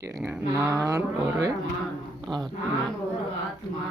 இருங்க நான் ஒரு ஆத்மா. ஒரு ஆத்மா.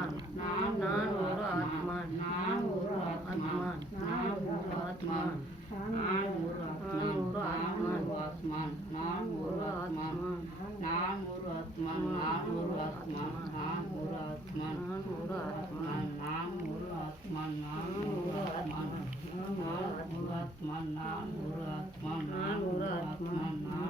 நான்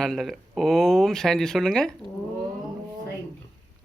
நல்லது. ஓம் சாந்தி சொல்லுங்க.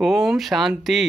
ஓம் சாந்தி.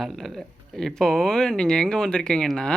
நல்லது. இப்போது நீங்கள் எங்கே வந்திருக்கீங்கன்னா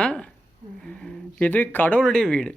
இது கடவுளுடைய வீடு.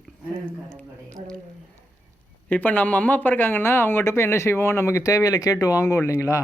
இப்போ நம்ம அம்மா அப்பா இருக்காங்கன்னா அவங்ககிட்ட போய் என்ன செய்வோம்? நமக்கு தேவையில்லை கேட்டு வாங்குவோம் இல்லைங்களா?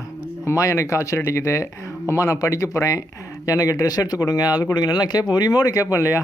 அம்மா எனக்கு காய்ச்சல் அடிக்குது. அம்மா நான் படிக்க போகிறேன் எனக்கு ட்ரெஸ் எடுத்து கொடுங்க அது கொடுங்க எல்லாம் கேட்போம் உரிமையோடு கேட்போம் இல்லையா?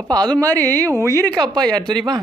அப்போ அது மாதிரி உயிருக்கு அப்பா யார் தெரியுமா?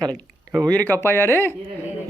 கரெக்ட் உயிருக்கு அப்பா யார்?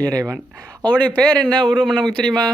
இறைவன். அவருடைய பேர் என்ன? உருவம் நமக்கு தெரியுமா?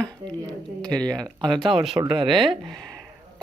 தெரியாது. அதை தான் அவர் சொல்கிறாரு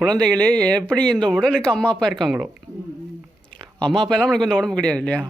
குழந்தைகளே எப்படி இந்த உடலுக்கு அம்மா அப்பா இருக்காங்களோ? அம்மா அப்பா எல்லாம் நமக்கு இந்த உடம்பு கிடையாது இல்லையா?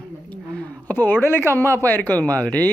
அப்போ உடலுக்கு அம்மா அப்பா இருக்கிறது மாதிரி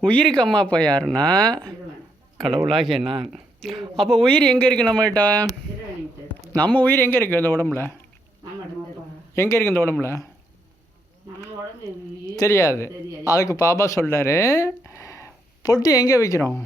உயிருக்கு அம்மா அப்பா யாருன்னா? கடவுளாகிய நான். அப்போ உயிர் எங்கே இருக்குது நம்மகிட்ட நம்ம உயிர் எங்கே இருக்குது இந்த உடம்புல? எங்கே இருக்குது இந்த உடம்புல? தெரியாது. அதுக்கு பாபா சொல்றாரு பொட்டி எங்கே வைக்கிறோம்?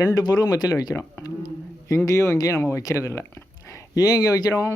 ரெண்டு புருவமத்தில் வைக்கிறோம். இங்கேயும் இங்கேயும் நம்ம வைக்கிறதில்ல. ஏன் இங்கே வைக்கிறோம்?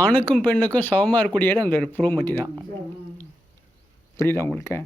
ஆணுக்கும் பெண்ணுக்கும் சமமாக இருக்கக்கூடிய இடம் அந்த புருவமத்தி தான். புரியுதா உங்களுக்கு?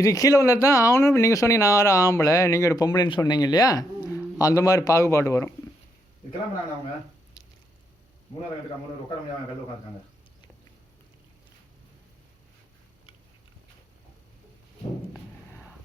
இது கீழே வந்தால் தான் ஆணும் நீங்கள் சொன்னீங்க நான் ஒரு ஆம்பளை. நீங்கள் ஒரு பொம்பளைன்னு சொன்னீங்க இல்லையா? அந்த மாதிரி பாகுபாடு வரும்.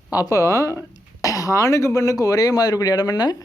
அப்போ ஆணுக்கு பெண்ணுக்கும் ஒரே மாதிரி இருக்கக்கூடிய இடம் என்ன?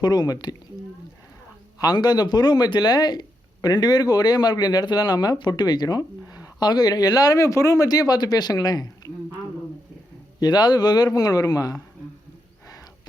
புருவமத்தி. அங்கே அந்த புருவமத்தியில் ரெண்டு பேருக்கும் ஒரே மாதிரி இருக்கக்கூடிய இந்த இடத்துல நாம் பொட்டு வைக்கிறோம். அவங்க எல்லாருமே புருவமத்தியே பார்த்து பேசுங்களேன். ஏதாவது விகற்பங்கள் வருமா?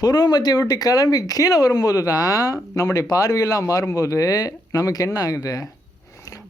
புருவமத்தியை விட்டு கிளம்பி கீழே வரும்போது தான் நம்முடைய பார்வையெல்லாம் மாறும்போது நமக்கு என்ன ஆகுது?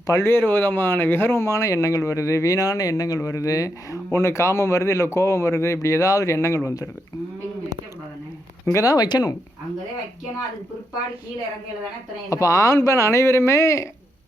பல்வேறு விதமான விகர்வமான எண்ணங்கள் வருது வீணான எண்ணங்கள் வருது. ஒன்று காமம் வருது இல்லை கோபம் வருது இப்படி ஏதாவது ஒரு எண்ணங்கள் வந்துடுது இங்கே தான் வைக்கணும் அப்போ ஆண் பெண் அனைவருமே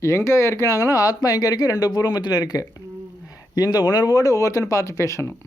எங்கே இருக்கிறாங்கன்னா ஆத்மா எங்கே இருக்குது ரெண்டு பூர்வமத்தில் இருக்குது இந்த உணர்வோடு ஒவ்வொருத்தரும் பார்த்து பேசணும்.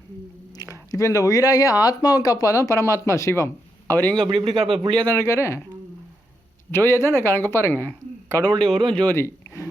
இப்போ இந்த உயிராகிய ஆத்மாவுக்கு அப்பா தான் பரமாத்மா சிவம். அவர் எங்கே இப்படி இப்படி கிடப்ப புள்ளியாக தான் இருக்காரு. ஜோதியாக தான் இருக்காரு. அங்கே பாருங்கள் கடவுளுடைய உருவம் ஜோதி.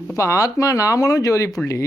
அப்போ ஆத்மா நாமளும் ஜோதி புள்ளி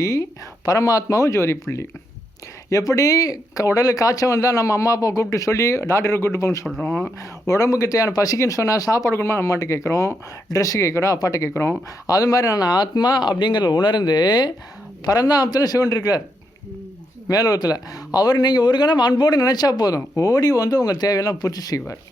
பரமாத்மாவும் ஜோதி புள்ளி. எப்படி உடலுக்கு காய்ச்சல் வந்தால் நம்ம அம்மா அப்பா கூப்பிட்டு சொல்லி டாக்டரை கூப்பிட்டு போகணும்னு சொல்கிறோம் உடம்புக்கு தேவையான பசிக்குன்னு சொன்னால் சாப்பாடு கொடுமா அம்மாட்ட கேட்குறோம். ட்ரெஸ்ஸு கேட்குறோம் அப்பாட்ட கேட்குறோம். அது மாதிரி நான் ஆத்மா அப்படிங்கிறத உணர்ந்து பரந்தாமத்தில் சிவன் இருக்கிறார். மேலோகத்தில். அவர் நீங்கள் ஒரு கணம் அன்போடு நினச்சா போதும். ஓடி வந்து உங்கள் தேவையெல்லாம் பூர்த்தி செய்வார்.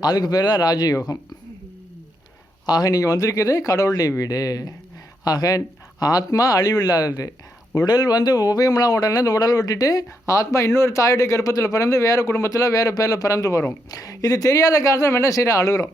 அதுக்கு பேர் தான் ராஜயோகம். ஆக நீங்கள் வந்திருக்கிறது கடவுளுடைய வீடு. ஆக ஆத்மா அழிவில்லாதது. உடல் வந்து உபயம்லாம் உடனே இந்த உடல் விட்டுட்டு ஆத்மா இன்னொரு தாயுடைய கர்ப்பத்தில் பிறந்து வேறு குடும்பத்தில் வேறு பேரில் பிறந்து வரும். இது தெரியாத காரணத்தில் நம்ம என்ன செய்கிறோம் அழுகிறோம்.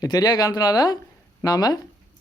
இது தெரியாத காரணத்தினால தான் நாம்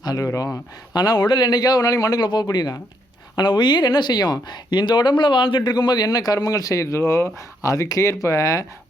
அழுகிறோம். ஆனால் உடல் என்றைக்காவது ஒரு நாளைக்கு மண்ணுக்குள்ளே போகக்கூடியதான் ஆனால் உயிர் என்ன செய்யும்? இந்த உடம்புல வாழ்ந்துட்டு இருக்கும்போது என்ன கர்மங்கள் செய்யுதோ அதுக்கேற்ப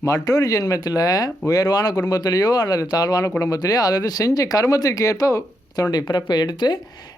மற்றொரு ஜென்மத்தில் உயர்வான குடும்பத்திலேயோ அல்லது தாழ்வான குடும்பத்திலேயோ அதாவது செஞ்ச கர்மத்திற்கு ஏற்ப தன்னுடைய பிறப்பை எடுத்து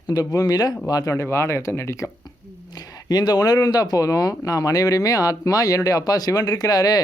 இந்த பூமியில் வா தன்னுடைய வாடகத்தை நடிக்கும். இந்த உணர்வு இருந்தால் போதும். நாம் அனைவருமே ஆத்மா என்னுடைய அப்பா சிவன் இருக்கிறாரே.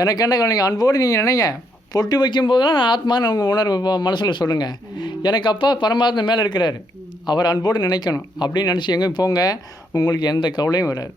எனக்கு என்ன அன்போடு நீங்கள் நினைங்க. பொட்டு வைக்கும்போதெல்லாம் நான் ஆத்மான்னு உங்கள் உணர்வு மனசில் சொல்லுங்கள் எனக்கு அப்பா பரமாத்மா மேலே இருக்கிறாரு. அவர் அன்போடு நினைக்கணும். அப்படின்னு நினச்சி எங்கேயும் போங்க. உங்களுக்கு எந்த கவலையும் வராது.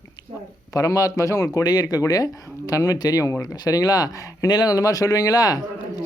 பரமாத்மா உங்களுக்கு கூடயே இருக்கக்கூடிய தன்மை தெரியும் உங்களுக்கு. சரிங்களா? இன்னையெல்லாம் அந்த மாதிரி சொல்லுவீங்களா?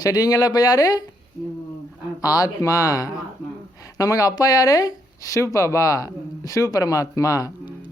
சரிங்களா இப்போ யார்? ஆத்மா. நமக்கு அப்பா யார்? சிவபாபா. சிவ பரமாத்மா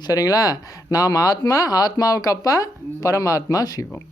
சரிங்களா? நாம் ஆத்மா ஆத்மாவுக்கு அப்பா பரமாத்மா சிவம்.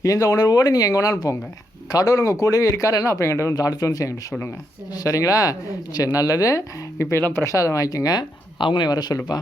இந்த உணர்வோடு நீங்கள் எங்கே வேணாலும் போங்க. கடவுள் உங்கள் கூடவே இருக்காருன்னா அப்போ எங்கிட்ட வந்து அடுத்து வந்து என்கிட்ட சொல்லுங்கள் சரிங்களா? சரி. நல்லது. இப்போ எல்லாம் பிரசாதம் வாங்கிக்கோங்க. அவங்களையும் வர சொல்லுப்பா.